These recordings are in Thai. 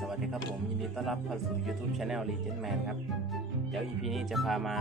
สวัสดีครับผม ยินดีต้อนรับเข้าสู่ YouTube Channel Legend Man ครับ เดี๋ยว EP นี้จะพามา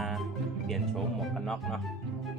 เปลี่ยนโฉมหมวกกันน็อกเนาะ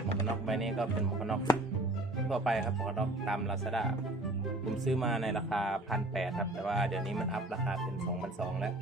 หมวกกันน็อกใบนี้ก็เป็นหมวกกันน็อกทั่วไปครับหมวกกันน็อกตาม Lazada ผมซื้อมาในราคาพันแครับ แต่ว่าเดี๋ยวนี้มันอัพราคาเป็น2 2 0 0แล้ว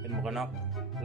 เป็นหมวกกันน็อก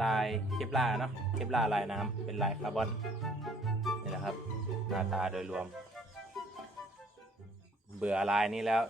ลายเคปลาเนาะเคปลาลายน้ำเป็นลายคาร์บอนนี่แหละครับหน้าตาโดยรวม เบื่อลายนี้แล้ว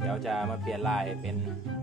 เดี๋ยวจะมาเปลี่ยนลายเป็น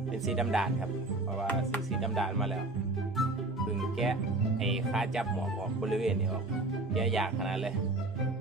เป็นสีดำดานครับ เพราะว่าซื้อสีดำดานมาแล้วพึ่งแกะไอ้ค่าจับหมวกออกบริเวณนี้ออกแกะยากขนาดเลย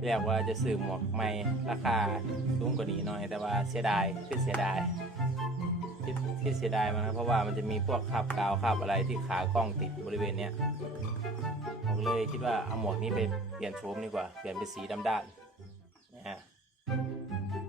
เรียกว่าจะซื้อหมวกใหม่ราคาสูงกว่านี้หน่อย แต่ว่าเสียดายคือเสียดายที่ที่เสียดายมันนะเพราะว่ามันจะมีพวกคราบกาวคราบอะไรที่ขากล้องติดบริเวณเนี้ยผมเลยคิดว่าเอาหมวกนี้ไปเปลี่ยนโฉมดีกว่า เปลี่ยนเป็นสีดำด้านนะฮะ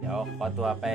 ดี๋ยวขอตัวไป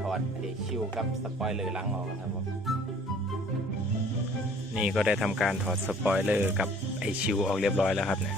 ถอดไอชิวกับสปอยเลอร์หลังออกครับผมนี่ก็ได้ทำการถอดสปอยเลอร์กับไอชิวออกเรียบร้อยแล้วครับเนี่ย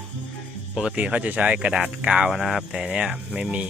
ปกติเขาจะใช้กระดาษกาวนะครับ แต่เนี้ยไม่มี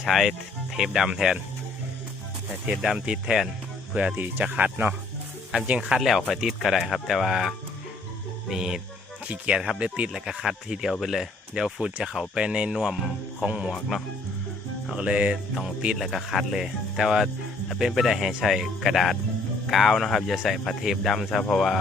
ใช้เทปดำแทนแเทปดำติดแทนเพื่อที่จะคัดเนาะทำจริงคัดแล้วค่อยติดก็ได้ครับ แต่ว่านี่ขี้เกียจครับได้ติดแล้วก็คัดทีเดียวไปเลย เดี๋ยวฝุ่นจะเข้าไปในน่วมของหมวกเนาะ เราก็เลยต้องติดแล้วก็คัดเลย แต่ว่าถ้าเป็นไปได้ให้ใช้กระดาษกาวนะครับอย่าใส่ผ้าเทปดำซะเพราะว่า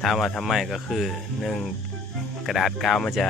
ถ้ามว่าทำไมก็คือหนึ่งกระดาษกาวมันจะ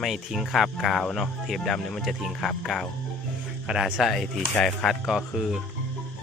ไม่ทิ้งคราบกาวเนาะเทปดำเนี่ยมันจะทิ้งคราบกาวกระดาษใส่ที่ใช้คัดก็คือ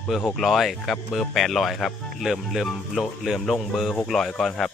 เบอร์ 600 กับเบอร์ 800 ครับ เริ่มเริ่มโลเริ่มลงเบอร์ 600 ก่อนครับ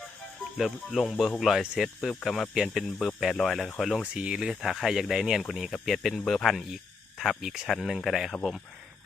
เริ่มลงเบอร์ 600เสร็จปุ๊บก็มาเปลี่ยนเป็นเบอร์ 800 แล้วค่อยลงสีหรือถ้าใครอยากได้เนียนกว่านี้ก็เปลี่ยนเป็นเบอร์พันอีก ทับอีกชั้นหนึ่งก็ได้ครับผม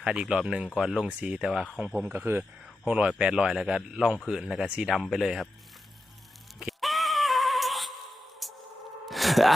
คาดอีกรอบหนึ่งก่อนลงสีแต่ว่าของผมก็คือหกร้อยแปดร้อยแล้วก็ล่องผืนแล้วก็สีดำไปเลยครับ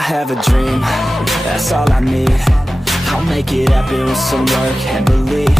I have a dream, that's all I need. I'll make it happen with some work and belief.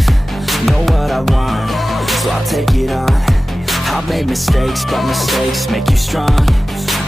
Know what I want, so I'll take it on. I've made mistakes, but mistakes make you strong.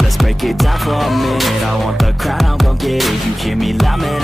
Let's break it down for a minute. I want the crown, I'm gon' get it. You hear me loud, man,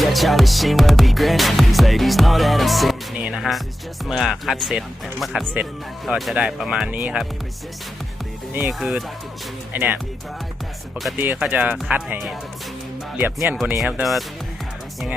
Yeah, Charlie Sheen will be grinning. These ladies know that I'm sitting. นี่นะฮะ เมื่อคัดเสร็จ เมื่อคัดเสร็จก็จะได้ประมาณนี้ครับ นี่คือไอเนี่ยปกติเขาจะคัดให้เรียบเนียนกว่านี้ครับ แต่ว่ายังไง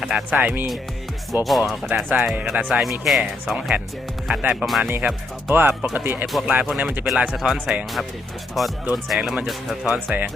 กระดาษทรายมีโบพอครับกระดาษทรายกระดาษทรายมีแค่ 2 แผ่นคัดได้ประมาณนี้ครับ เพราะว่าปกติไอ้พวกลายพวกนี้มันจะเป็นลายสะท้อนแสงครับ พอโดนแสงแล้วมันจะสะท้อนแสง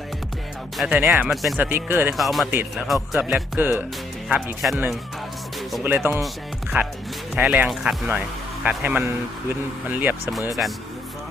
แล้วแต่เนี้ยมันเป็นสติกเกอร์ที่เขาเอามาติดแล้วเขาเคลือบแลกเกอร์ทับอีกชั้นหนึ่งผมก็เลยต้องขัดใช้แรงขัดหน่อย ขัดให้มันพื้นมันเรียบเสมอกัน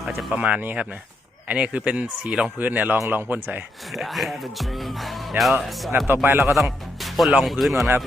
ก็จะประมาณนี้ครับนะอันนี้คือเป็นสีรองพื้นเนี่ยลองลองพ่นใส่ I have a dream, เดี๋ยวนับต่อไปเราก็ต้อง พ่นรองพื้นก่อนครับ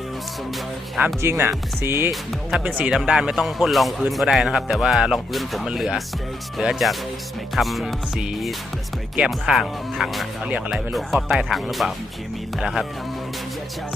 ตามจริงน่ะ สีถ้าเป็นสีดำด้านไม่ต้องพ่นรองพื้นก็ได้นะครับ แต่ว่ารองพื้นผมมันเหลือ เหลือจากทำสีแก้มข้างถังอะเขาเรียกอะไรไม่รู้ครอบใต้ถังหรือเปล่านั่นะครับ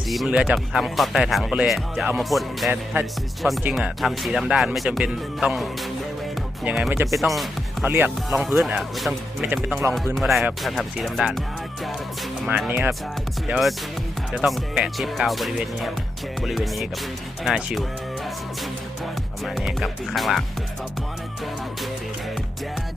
สีมันเหลือจากทำครอบใต้ถังก็เลย จะเอามาพ่นแต่ถ้าความจริงอะทำสีดำด้านไม่จำเป็นต้องยังไงไม่จำเป็นต้องเขาเรียกรองพื้นอะไม่ต้องไม่จำเป็นต้องรองพื้นก็ได้ครับ ถ้าทำสีดำด้านประมาณนี้ครับ เดี๋ยว จะต้องแปะเทปกาวบริเวณนี้ครับบริเวณนี้กับหน้าชิวประมาณนี้กับข้างหลัง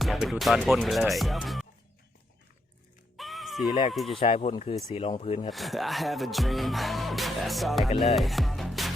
เดี๋ยวไปดูตอนพ่นกันเลย สีแรกที่จะใช้พ่นคือสีรองพื้นครับ I have a dream, that's all ไป I กันเลย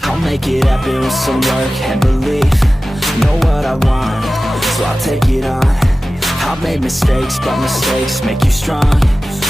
I'll make it happen with some work and belief. Know what I want, so I'll take it on. I've made mistakes, but mistakes make you strong.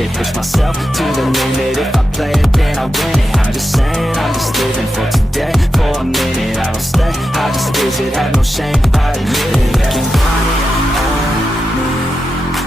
it. Push myself to the limit. If I play it, then I win it. I'm just saying, I'm just living for today. For a minute, I don't stay. I just visit, have no shame. I admit it. Looking on me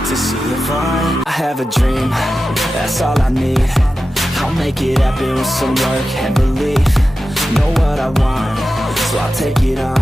to see if I I have a dream, that's all I need. I'll make it happen with some work and belief. Know what I want, so I'll take it on.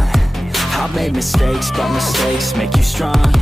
I've made mistakes, but mistakes make you strong.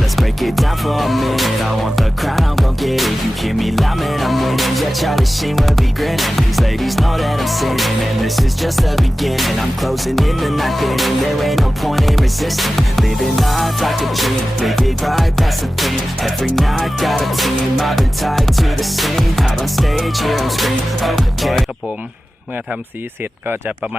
Let's break it down for a minute. I want the crown, I'm gon' get it. You hear me loud, man, I'm winning. Yeah, Charlie Sheen will be grinning. These ladies know that I'm sinning, and this is just the beginning. I'm closing in the night inning. There ain't no point in resisting. Living life like a dream, live it right, that's the thing. Every night got a team, I've been tied to the scene. Out on stage, hear 'em scream. ร้อย Okay. ครับผมเมื่อทำสีเสร็จก็จะประม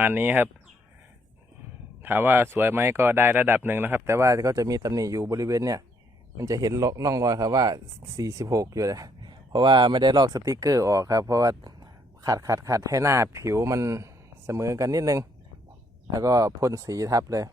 าณนี้ครับ ถามว่าสวยไหมก็ได้ระดับหนึ่งนะครับ แต่ว่าก็จะมีตำหนิอยู่บริเวณเนี่ย มันจะเห็นร่องรอยครับว่า 46 อยู่เลยเพราะว่าไม่ได้ลอกสติกเกอร์ออกครับ เพราะว่าขัดขัดขัดให้หน้าผิวมันเสมอกันนิดนึง แล้วก็พ่นสีทับเลย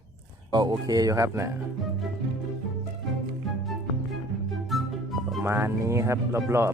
ก็โอเคอยู่ครับเนี่ยประมาณนี้ครับรอบ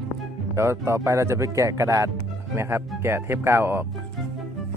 ๆเดี๋ยวต่อไปเราจะไปแกะกระดาษนะครับ แกะเทปกาวออก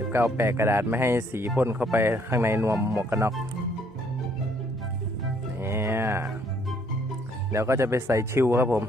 เทปกาแปะกระดาษไม่ให้สีพ่นเข้าไปข้างในนวมหมวกกันน็อกเนี่ยเดี๋ยวก็จะไปใส่ชิวครับผม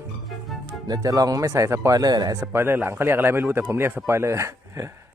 เดี๋ยวจะลองไม่ใส่สปอยเลอร์แหละสปอยเลอร์หลังเขาเรียกอะไรไม่รู้แต่ผมเรียกสปอยเลอร์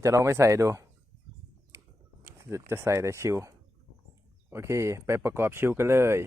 จะลองไม่ใส่ดู จะใส่แต่ชิว โอเค ไปประกอบชิวกันเลย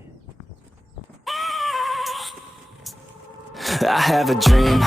I have a dream,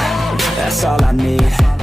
that's all I need.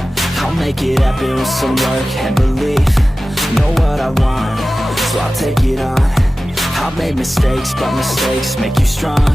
I'll make it happen with some work and belief. Know what I want, so I'll take it on. I've made mistakes, but mistakes make you strong.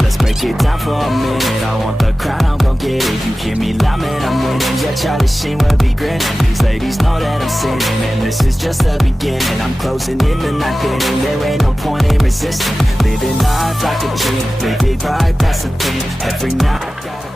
Let's break it down for a minute. I want the crown, I'm gon' get it. You hear me loud, man, I'm winning. Yeah, Charlie Sheen will be grinning. These ladies know that I'm sinning, and this is just the beginning. I'm closing in the night inning. There ain't no point in resisting. Living life like a dream, it right, that's the thing. Every night,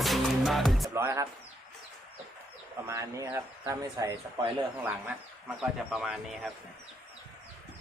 มาณนี้ครับ ถ้าไม่ใส่สปอยเลอร์ข้างหลังนะ มันก็จะประมาณนี้ครับ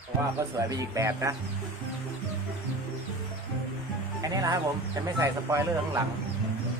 เพราะว่าก็สวยไปอีกแบบนะแค่นี้นะครับผม จะไม่ใส่สปอยเลอร์ข้างหลัง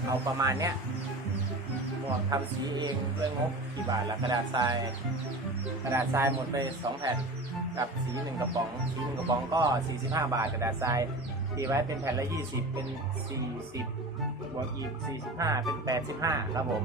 เอาประมาณเนี้ยหมวกทำสีเองด้วยงบกี่บาทล้วกระดาษทราย กระดาษทรายหมดไปสองแผ่นกับสีหนึ่งกระป๋อง สีหนึ่งกระป๋องก็ 45 บาทกระดาษทรายตีไว้เป็นแผ่นละ 20 เป็น 40 บวกอีก 45 เป็น 85 ครับผม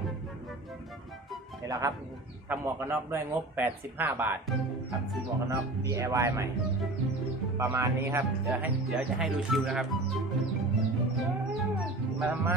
นี่แหละครับทำหมวกกันน็อกด้วยงบ 85 บาททำสีหมวกกันน็อก DIY ใหม่ ประมาณนี้ครับ เดี๋ยวให้เดี๋ยวจะให้ดูชิวนะครับ มาทำไม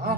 เอา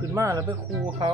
ขึ้นมาแล้วไปคูเขา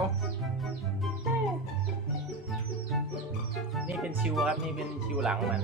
นี่เป็นชิวครับ นี่เป็นชิวหลังมัน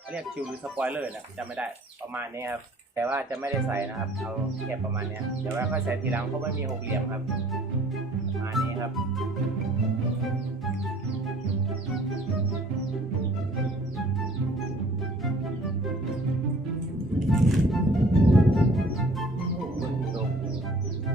เขาเรียกชิวหรือสปอยเลอร์นะจำไม่ได้ ประมาณนี้ครับ แต่ว่าจะไม่ได้ใส่นะครับ เอาแค่ประมาณนี้เดี๋ยวไว้ค่อยใส่ทีหลังเพราะไม่มีหกเหลี่ยมครับ ประมาณนี้ครับ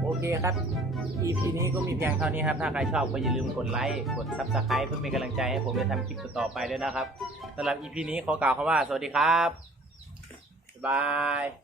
โอเคครับ EP นี้ก็มีเพียงเท่านี้ครับ ถ้าใครชอบก็อย่าลืมกดไลค์ กด Subscribe เพื่อเป็นกำลังใจให้ผมได้ทำคลิปต่อๆไปด้วยนะครับสำหรับ EP นี้ขอกล่าวคำว่า สวัสดีครับ Bye.